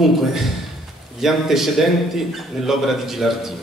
Dunque, gli antecedenti nell'opera di Gilardino.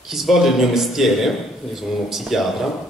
Chi svolge il mio mestiere, io sono uno psichiatra,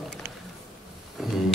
mm,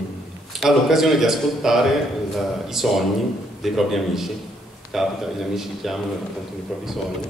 ha l'occasione di ascoltare la, i sogni dei propri amici. Capita, gli amici chiamano e raccontano i propri sogni.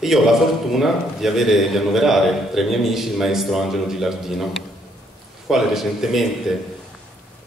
E io ho la fortuna di, avere, di annoverare tra i miei amici il maestro Angelo Gilardino, il quale recentemente,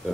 eh,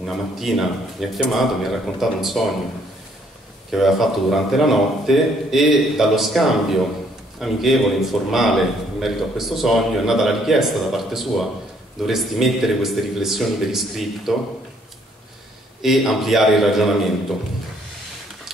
una mattina, mi ha chiamato, mi ha raccontato un sogno che aveva fatto durante la notte e dallo scambio amichevole, informale in merito a questo sogno è nata la richiesta da parte sua dovresti mettere queste riflessioni per iscritto e ampliare il ragionamento.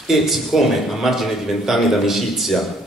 E siccome a margine di vent'anni d'amicizia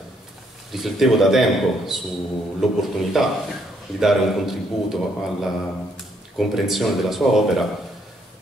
riflettevo da tempo sull'opportunità di dare un contributo alla comprensione della sua opera,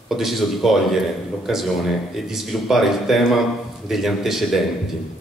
ho deciso di cogliere l'occasione e di sviluppare il tema degli antecedenti.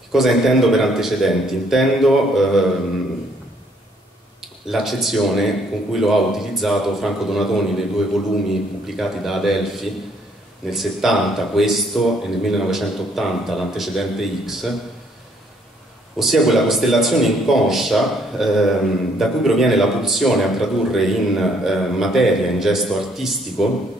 Che cosa intendo per antecedenti? Intendo ehm, l'accezione con cui lo ha utilizzato Franco Donatoni nei due volumi pubblicati da Adelphi nel 70 questo e nel 1980 l'antecedente X, ossia quella costellazione inconscia ehm, da cui proviene la pulsione a tradurre in eh, materia, in gesto artistico,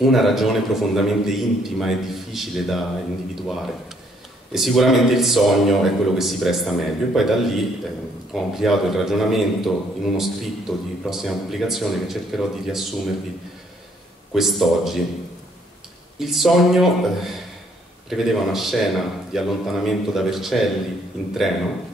una ragione profondamente intima e difficile da individuare. E sicuramente il sogno è quello che si presta meglio. E poi da lì eh, ho ampliato il ragionamento in uno scritto di prossima pubblicazione che cercherò di riassumervi quest'oggi. Il sogno eh, prevedeva una scena di allontanamento da Vercelli in treno,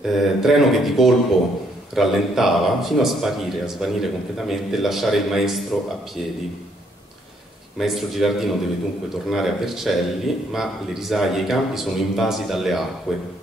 eh, treno che di colpo rallentava fino a sparire, a svanire completamente e lasciare il maestro a piedi. Il maestro Girardino deve dunque tornare a Vercelli, ma le risaie e i campi sono invasi dalle acque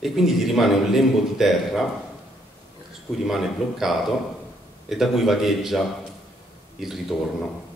e quindi gli rimane un lembo di terra su cui rimane bloccato e da cui vagheggia il ritorno.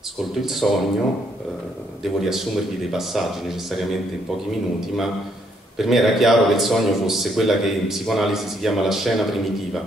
Ascolto il sogno, eh, devo riassumervi dei passaggi necessariamente in pochi minuti, ma per me era chiaro che il sogno fosse quella che in psicoanalisi si chiama la scena primitiva,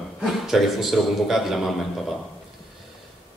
cioè che fossero convocati la mamma e il papà.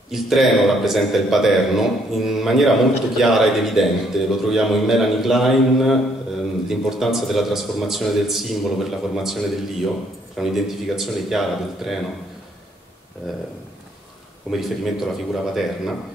Il treno rappresenta il paterno in maniera molto chiara ed evidente, lo troviamo in Melanie Klein, ehm, l'importanza della trasformazione del simbolo per la formazione dell'io, c'è un'identificazione chiara del treno eh, come riferimento alla figura paterna,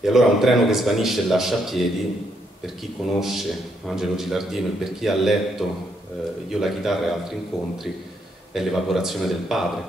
e allora un treno che svanisce e lascia a piedi per chi conosce Angelo Gilardino e per chi ha letto eh, Io la chitarra e altri incontri, è l'evaporazione del padre,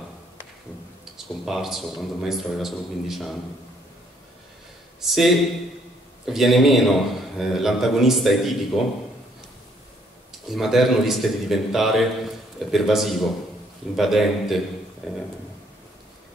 scomparso quando il maestro aveva solo 15 anni. Se viene meno eh, l'antagonista etipico, il materno rischia di diventare eh, pervasivo, invadente, eh,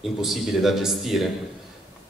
impossibile da gestire.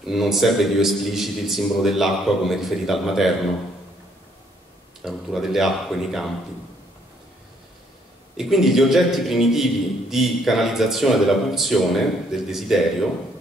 Non serve io espliciti il simbolo dell'acqua come riferita al materno, la rottura delle acque nei campi. E quindi gli oggetti primitivi di canalizzazione della pulsione, del desiderio,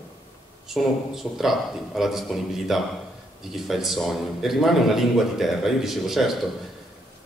sono sottratti alla disponibilità di chi fa il sogno e rimane una lingua di terra. Io dicevo, certo,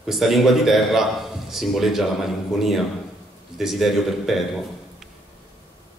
questa lingua di terra simboleggia la malinconia, il desiderio perpetuo,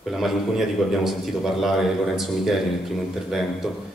quella malinconia di cui abbiamo sentito parlare Lorenzo Micheli nel primo intervento,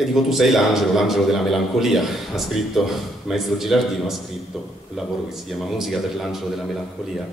e dico tu sei l'angelo, l'angelo della melancolia, ha scritto, il maestro Gilardino ha scritto un lavoro che si chiama Musica per l'angelo della melancolia,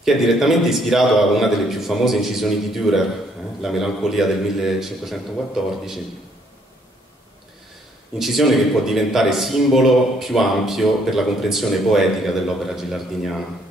che è direttamente ispirato a una delle più famose incisioni di Dürer, eh, La melancolia del 1514, incisione che può diventare simbolo più ampio per la comprensione poetica dell'opera gilardiniana.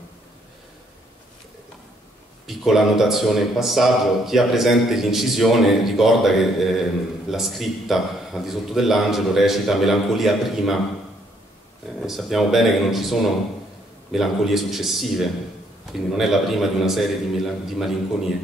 Piccola annotazione in passaggio, chi ha presente l'incisione ricorda che eh, la scritta al di sotto dell'angelo recita melancolia prima, eh, sappiamo bene che non ci sono melancolie successive, quindi non è la prima di una serie di, mel- di malinconie,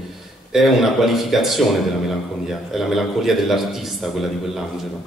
è una qualificazione della melancolia, è la melancolia dell'artista quella di quell'angelo,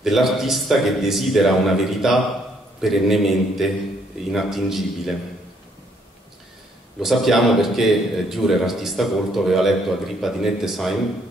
dell'artista che desidera una verità perennemente inattingibile. Lo sappiamo perché eh, Dürer, artista colto, aveva letto Agrippa di Nettesheim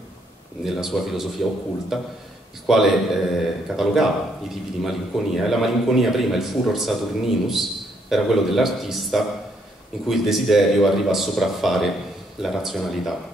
nella sua filosofia occulta, il quale eh, catalogava i tipi di malinconia e la malinconia prima, il furor saturninus, era quello dell'artista in cui il desiderio arriva a sopraffare la razionalità.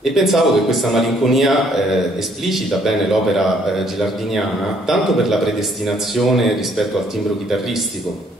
E pensavo che questa malinconia eh, esplicita bene l'opera eh, gilardiniana, tanto per la predestinazione rispetto al timbro chitarristico,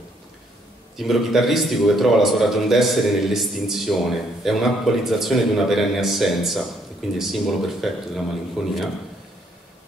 timbro chitarristico che trova la sua ragione d'essere nell'estinzione, è un'attualizzazione di una perenne assenza, e quindi è simbolo perfetto della malinconia,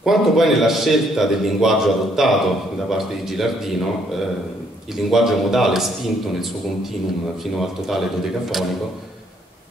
quanto poi nella scelta del linguaggio adottato da parte di Gilardino, eh, il linguaggio modale spinto nel suo continuum fino al totale dodecafonico,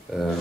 eh,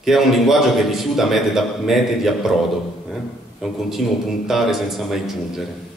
che è un linguaggio che rifiuta mete, da, mete di approdo, eh? è un continuo puntare senza mai giungere.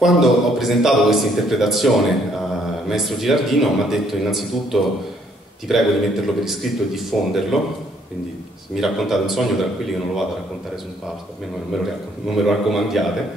Quando ho presentato questa interpretazione al maestro Girardino mi ha detto innanzitutto ti prego di metterlo per iscritto e diffonderlo, quindi se mi raccontate un sogno tranquilli che non lo vado a raccontare su un palco, almeno non me lo, non me lo raccomandiate,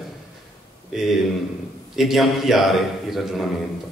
e, e di ampliare il ragionamento.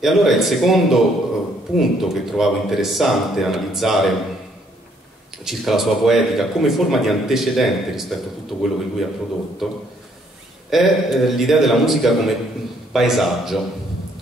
E allora il secondo eh, punto che trovavo interessante analizzare circa la sua poetica come forma di antecedente rispetto a tutto quello che lui ha prodotto è eh, l'idea della musica come paesaggio.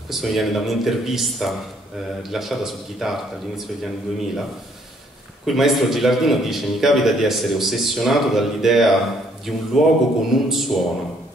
Questo viene da un'intervista eh, rilasciata su Guitarta all'inizio degli anni 2000, qui il maestro Gilardino dice mi capita di essere ossessionato dall'idea di un luogo con un suono,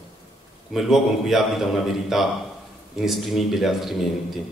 come luogo in cui abita una verità inesprimibile altrimenti.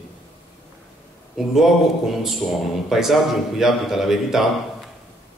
Un luogo con un suono, un paesaggio in cui abita la verità,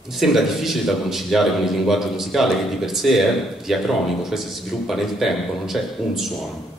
sembra difficile da conciliare con il linguaggio musicale che di per sé è diacronico, cioè si sviluppa nel tempo, non c'è un suono.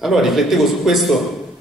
Allora riflettevo su questo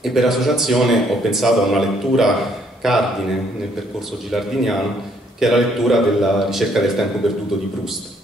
e per associazione ho pensato a una lettura cardine nel percorso gilardiniano, che è la lettura della ricerca del tempo perduto di Proust.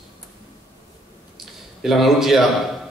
E l'analogia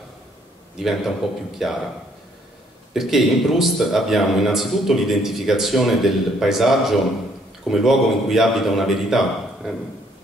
diventa un po' più chiara. Perché in Proust abbiamo innanzitutto l'identificazione del paesaggio come luogo in cui abita una verità. Eh,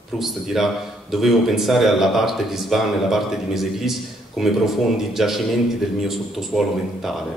Proust dirà dovevo pensare alla parte di Svan e alla parte di Meseglis come profondi giacimenti del mio sottosuolo mentale.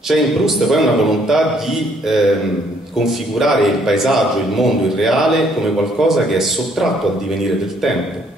C'è in Proust poi una volontà di ehm, configurare il paesaggio, il mondo, il reale come qualcosa che è sottratto al divenire del tempo,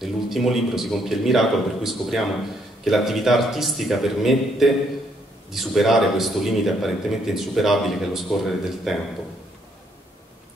Nell'ultimo libro si compie il miracolo per cui scopriamo che l'attività artistica permette di superare questo limite apparentemente insuperabile che è lo scorrere del tempo.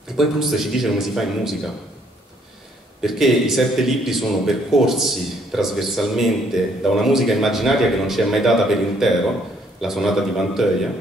E poi Proust ci dice come si fa in musica, perché i sette libri sono percorsi trasversalmente da una musica immaginaria che non ci è mai data per intero, la sonata di Vinteuil,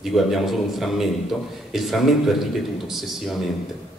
di cui abbiamo solo un frammento, e il frammento è ripetuto ossessivamente.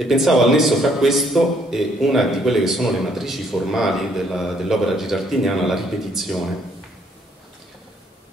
E pensavo al nesso fra questo e una di quelle che sono le matrici formali dell'opera girardiniana, la ripetizione.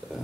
Eh,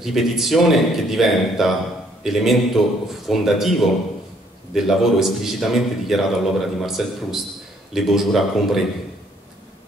ripetizione che diventa elemento fondativo del lavoro esplicitamente dichiarato all'opera di Marcel Proust, Le à Combray,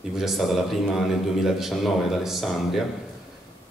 di cui c'è stata la prima nel 2019 ad Alessandria,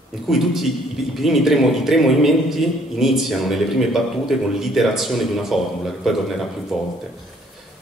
in cui tutti i, primi tre, i tre movimenti iniziano nelle prime battute con l'iterazione di una formula che poi tornerà più volte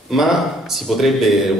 ma si, potrebbe,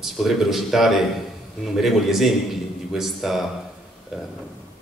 si potrebbero citare innumerevoli esempi di questa eh,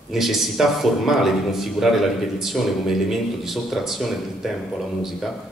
necessità formale di configurare la ripetizione come elemento di sottrazione del tempo alla musica,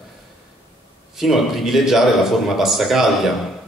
fino a privilegiare la forma passacaglia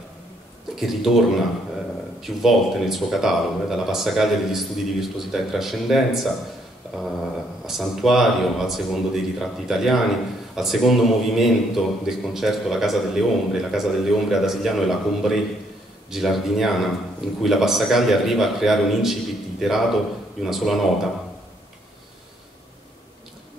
che ritorna eh, più volte nel suo catalogo, eh, dalla passacaglia degli studi di virtuosità e trascendenza a Santuario, al secondo dei ritratti italiani, al secondo movimento del concerto La Casa delle Ombre, la Casa delle Ombre ad Asigliano e la Combré gilardiniana, in cui la passacaglia arriva a creare un incipit iterato di una sola nota.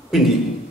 Quindi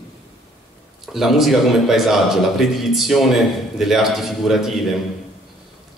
la musica come paesaggio, la predilizione delle arti figurative,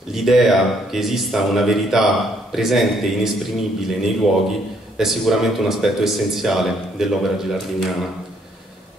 l'idea che esista una verità presente e inesprimibile nei luoghi è sicuramente un aspetto essenziale dell'opera gilardiniana.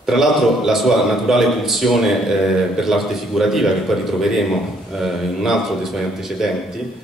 Tra l'altro la sua naturale pulsione eh, per l'arte figurativa, che poi ritroveremo eh, in un altro dei suoi antecedenti,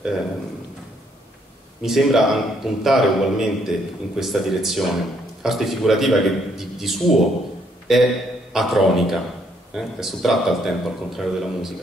eh, mi sembra puntare ugualmente in questa direzione. Arte figurativa che di, di suo è acronica, eh, è sottratta al tempo, al contrario della musica.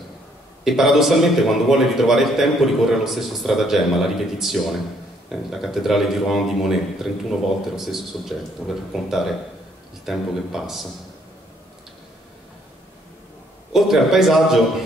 E paradossalmente quando vuole ritrovare il tempo ricorre allo stesso stratagemma, la ripetizione eh, la cattedrale di Rouen di Monet, 31 volte lo stesso soggetto per raccontare il tempo che passa. Oltre al paesaggio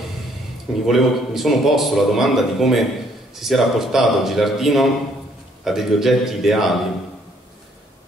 mi, volevo, mi sono posto la domanda di come si sia rapportato Gilardino a degli oggetti ideali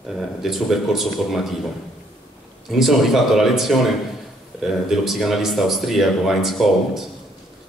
eh, del suo percorso formativo. E mi sono rifatto la lezione eh, dello psicanalista austriaco Heinz Kolt,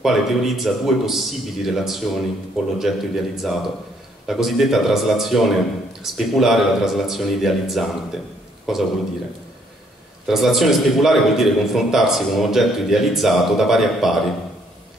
quale teorizza due possibili relazioni con l'oggetto idealizzato, la cosiddetta traslazione speculare e la traslazione idealizzante. Cosa vuol dire? Traslazione speculare vuol dire confrontarsi con un oggetto idealizzato da pari a pari.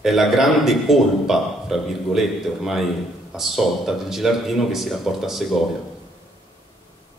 È la grande colpa, fra virgolette, ormai assolta del Gilardino che si rapporta a Segovia.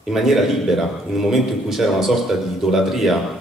In maniera libera, in un momento in cui c'era una sorta di idolatria,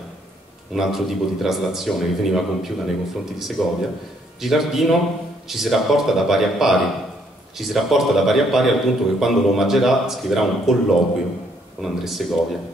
un altro tipo di traslazione che veniva compiuta nei confronti di Segovia, Gilardino ci si rapporta da pari a pari, ci si rapporta da pari a pari al punto che quando lo omaggerà scriverà un colloquio con Andrea Segovia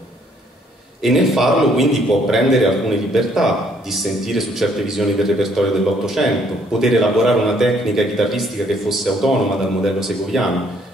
e nel farlo quindi può prendere alcune libertà, dissentire su certe visioni del repertorio dell'Ottocento, poter elaborare una tecnica chitarristica che fosse autonoma dal modello segoviano,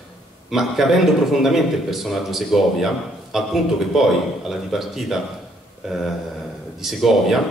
ma capendo profondamente il personaggio Segovia, al punto che poi alla dipartita eh, di Segovia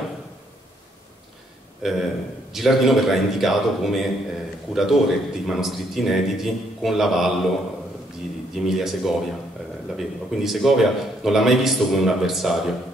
eh, Gilardino verrà indicato come eh, curatore dei manoscritti inediti con l'avallo eh, di, di Emilia Segovia la vedova. Quindi Segovia non l'ha mai visto come un avversario,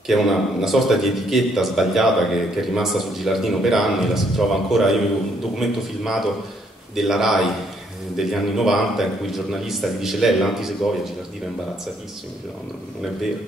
che è una, una sorta di etichetta sbagliata che, che, è rimasta su Gilardino per anni, la si trova ancora in un documento filmato della RAI eh, degli anni 90 in cui il giornalista gli dice lei è l'anti-Segovia, Gilardino è imbarazzatissimo, no, non è vero.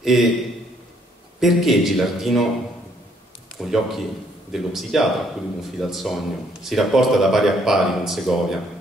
E perché Gilardino, con gli occhi dello psichiatra a cui confida il sogno, si rapporta da pari a pari con Segovia?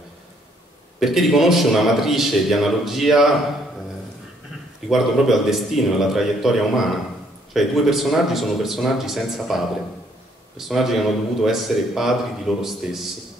Perché riconosce una matrice di analogia eh, riguardo proprio al destino e alla traiettoria umana. Cioè i due personaggi sono personaggi senza padre, personaggi che hanno dovuto essere padri di loro stessi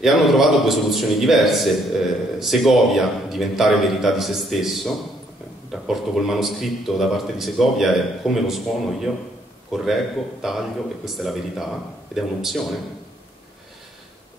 e hanno trovato due soluzioni diverse. Eh, Segovia, diventare verità di se stesso, il rapporto col manoscritto da parte di Segovia è come lo suono io, correggo, taglio e questa è la verità ed è un'opzione.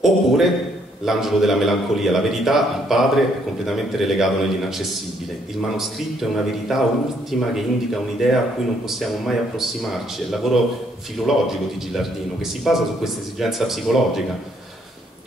Oppure l'angelo della melancolia, la verità, il padre è completamente relegato nell'inaccessibile, il manoscritto è una verità ultima che indica un'idea a cui non possiamo mai approssimarci, è il lavoro filologico di Gilardino che si basa su questa esigenza psicologica.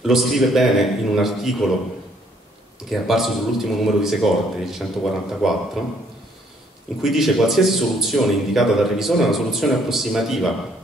Lo scrive bene in un articolo che è apparso sull'ultimo numero di Secorte, il 144, in cui dice qualsiasi soluzione indicata dal revisore è una soluzione approssimativa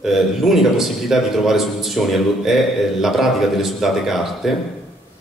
eh, l'unica possibilità di trovare soluzioni è la pratica delle sudate carte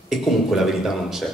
e comunque la verità non c'è.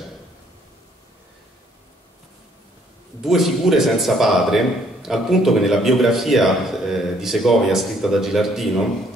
Due figure senza padre, al punto che nella biografia eh, di Segovia scritta da Gilardino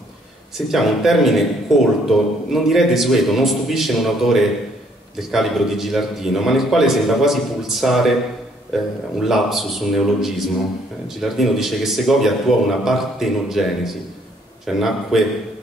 sentiamo un termine colto, non direi desueto, non stupisce in un autore del calibro di Gilardino, ma nel quale sembra quasi pulsare eh, un lapsus, un neologismo. Eh, Gilardino dice che Segovia attuò una partenogenesi, cioè nacque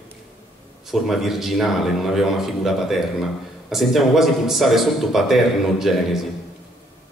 forma virginale, non aveva una figura paterna, ma sentiamo quasi pulsare sotto paternogenesi,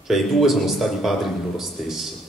cioè i due sono stati padri di loro stessi.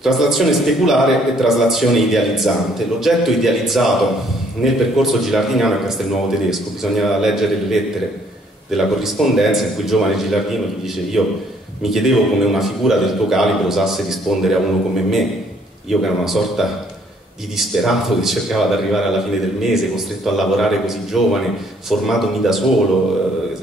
Traslazione speculare e traslazione idealizzante. L'oggetto idealizzato nel percorso gilardiniano è Castelnuovo tedesco, bisogna leggere le lettere della corrispondenza in cui il giovane Gilardino gli dice io mi chiedevo come una figura del tuo calibro osasse rispondere a uno come me, io che ero una sorta di disperato che cercava di arrivare alla fine del mese, costretto a lavorare così giovane, formatomi da solo, eh,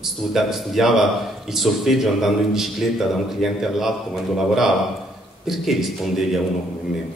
studiava il solfeggio andando in bicicletta da un cliente all'altro quando lavorava. Perché rispondevi a uno come me?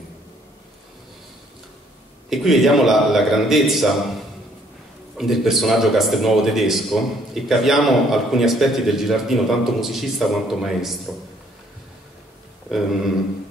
E qui vediamo la, la grandezza del personaggio Castelnuovo tedesco e capiamo alcuni aspetti del Girardino, tanto musicista quanto maestro. Um,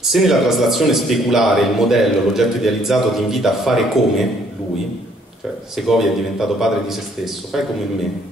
se nella traslazione speculare il modello, l'oggetto idealizzato ti invita a fare come lui, cioè Segovia è diventato padre di se stesso, fai come me.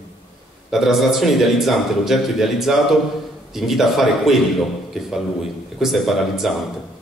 La traslazione idealizzante, l'oggetto idealizzato, ti invita a fare quello che fa lui e questo è paralizzante.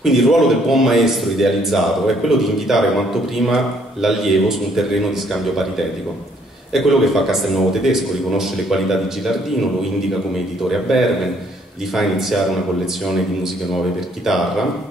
Quindi il ruolo del buon maestro idealizzato è quello di invitare quanto prima l'allievo su un terreno di scambio paritetico. È quello che fa Castelnuovo Tedesco, riconosce le qualità di Gilardino, lo indica come editore a Bergen, gli fa iniziare una collezione di musiche nuove per chitarra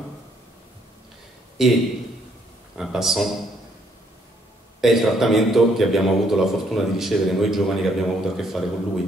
e, en passant, è il trattamento che abbiamo avuto la fortuna di ricevere noi giovani che abbiamo avuto a che fare con lui,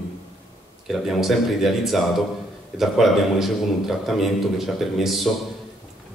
che l'abbiamo sempre idealizzato e dal quale abbiamo ricevuto un trattamento che ci ha permesso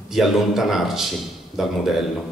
di allontanarci dal modello.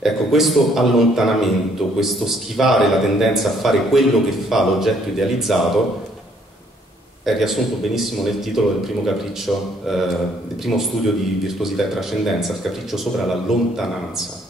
Ecco, questo allontanamento, questo schivare la tendenza a fare quello che fa l'oggetto idealizzato è riassunto benissimo nel titolo del primo capriccio, eh, del primo studio di virtuosità e trascendenza, il capriccio sopra la lontananza.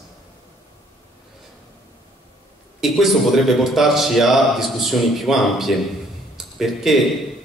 E questo potrebbe portarci a discussioni più ampie, perché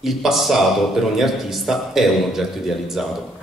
il passato per ogni artista è un oggetto idealizzato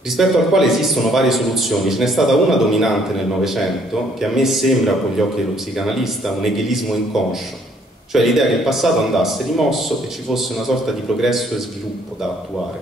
rispetto al quale esistono varie soluzioni. Ce n'è stata una dominante nel Novecento, che a me sembra, con gli occhi dello psicanalista, un egelismo inconscio, cioè l'idea che il passato andasse rimosso e ci fosse una sorta di progresso e sviluppo da attuare.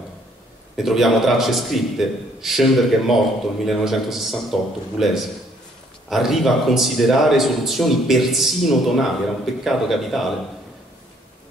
Ne troviamo tracce scritte, Schoenberg è morto nel 1968, Boulez arriva a considerare soluzioni persino tonali, era un peccato capitale.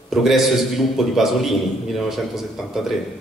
Progresso e sviluppo di Pasolini, 1973,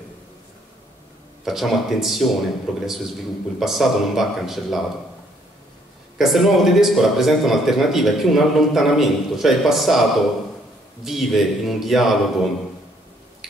Facciamo attenzione al progresso e sviluppo, il passato non va cancellato. Castelnuovo tedesco rappresenta un'alternativa, è più un allontanamento, cioè il passato vive in un dialogo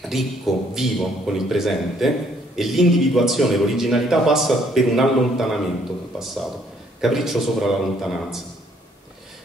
ricco, vivo con il presente e l'individuazione, l'originalità passa per un allontanamento dal passato, capriccio sopra la lontananza.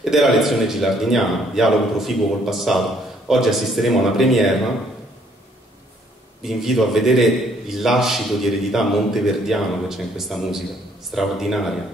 Ed è la lezione gilardiniana, dialogo proficuo col passato. Oggi assisteremo a una premiera vi invito a vedere il lascito di eredità monteverdiano che c'è in questa musica, straordinaria.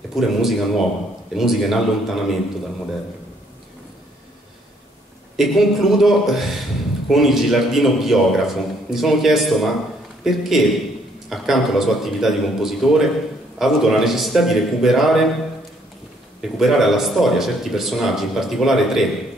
Eppure musica nuova, è musica in allontanamento dal modello. E concludo eh, con il Gilardino biografo. Mi sono chiesto ma perché accanto alla sua attività di compositore ha avuto la necessità di recuperare, recuperare alla storia certi personaggi, in particolare tre,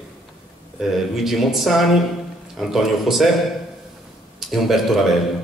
eh, Luigi Mozzani, Antonio José e Umberto Ravello,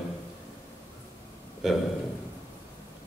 eh,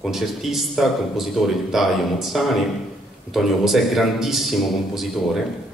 concertista, compositore di Taio Mozzani, Antonio José, grandissimo compositore,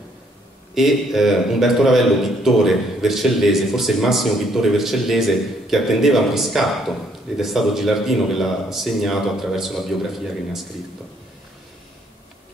e eh, Umberto Ravello, pittore vercellese, forse il massimo pittore vercellese che attendeva un riscatto, ed è stato Gilardino che l'ha segnato attraverso la biografia che ne ha scritto.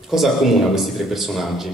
Cosa accomuna questi tre personaggi?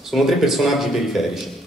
Sono tre personaggi periferici.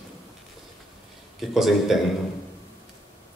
Che cosa intendo?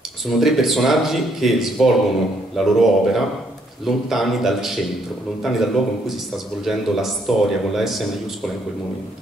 Sono tre personaggi che svolgono la loro opera lontani dal centro, lontani dal luogo in cui si sta svolgendo la storia con la S maiuscola in quel momento.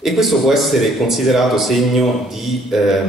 E questo può essere considerato segno di eh,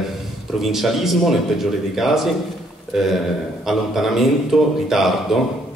provincialismo nel peggiore dei casi, eh, allontanamento, ritardo.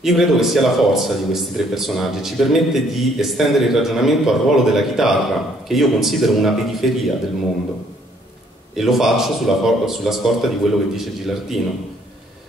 Io credo che sia la forza di questi tre personaggi, ci permette di estendere il ragionamento al ruolo della chitarra, che io considero una periferia del mondo e lo faccio sulla, sulla scorta di quello che dice Gilardino.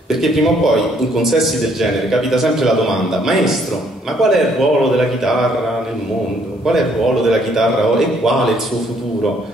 Perché prima o poi in consessi del genere capita sempre la domanda, maestro, ma qual è il ruolo della chitarra nel mondo? Qual è il ruolo della chitarra e quale è il suo futuro?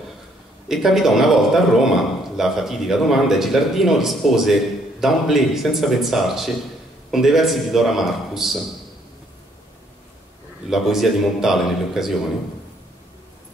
E capitò una volta a Roma la fatidica domanda e Gilardino rispose da un play, senza pensarci, con dei versi di Dora Marcus, la poesia di Montale nelle occasioni,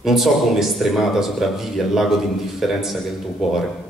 non so come stremata sopravvivi al lago di indifferenza che è il tuo cuore.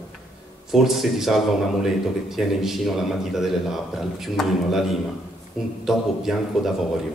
Forse ti salva un amuleto che tiene vicino alla matita delle labbra, al piumino, alla lima, un topo bianco d'avorio,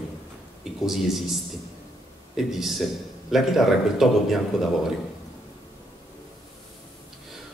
e così esisti. E disse, la chitarra è quel topo bianco d'avorio.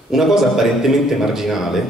Una cosa apparentemente marginale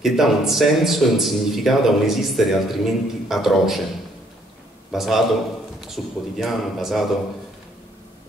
che dà un senso e un significato a un esistere altrimenti atroce, basato sul quotidiano, basato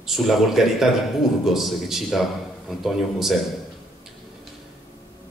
sulla volgarità di Burgos che cita Antonio José.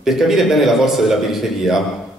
Per capire bene la forza della periferia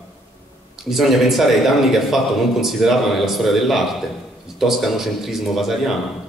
bisogna pensare ai danni che ha fatto non considerarla nella storia dell'arte, il toscanocentrismo vasariano,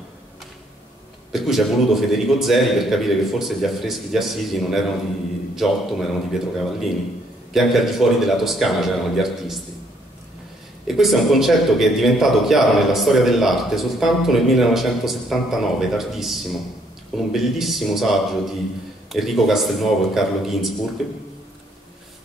per cui ci è voluto Federico Zeri per capire che forse gli affreschi di Assisi non erano di Giotto ma erano di Pietro Cavallini, che anche al di fuori della Toscana c'erano gli artisti. E questo è un concetto che è diventato chiaro nella storia dell'arte soltanto nel 1979, tardissimo, con un bellissimo saggio di Enrico Castelnuovo e Carlo Ginzburg,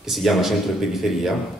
che si chiama Centro e Periferia,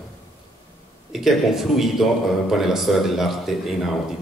e che è confluito eh, poi nella storia dell'arte Einaudi.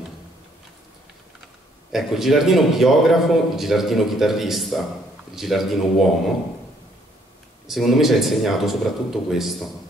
Ecco, il Gilardino biografo, il Gilardino chitarrista, il Gilardino uomo, secondo me ci ha insegnato soprattutto questo,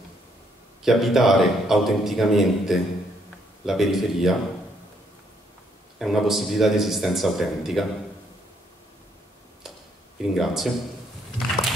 che abitare autenticamente la periferia è una possibilità di esistenza autentica. Vi ringrazio.